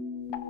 you.